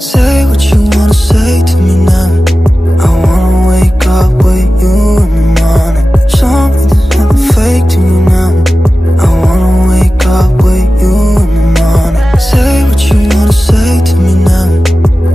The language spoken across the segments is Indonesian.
Say what you wanna say to me now. I wanna wake up with you in the morning. Fake to now. I wanna wake up with you in the morning. Say what you wanna say to me now.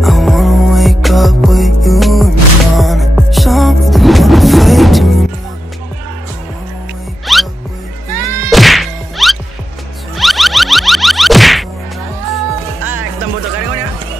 I wanna wake up with you in the morning. Fake to me now.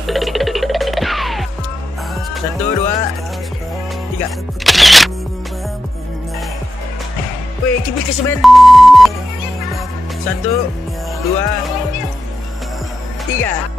The gak? Wih, kipi kesebet Satu, dua, tiga.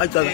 Ayo,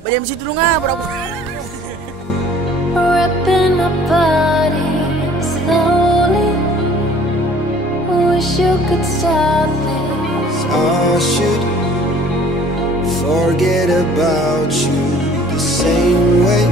Bayam situ dulu nggak berapa? Ripping my body slowly. Wish you could stop. I should forget about you the same way.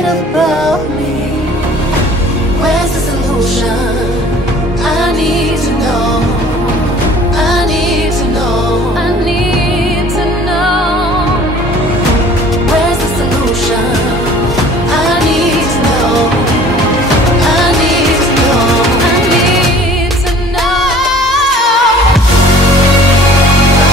About.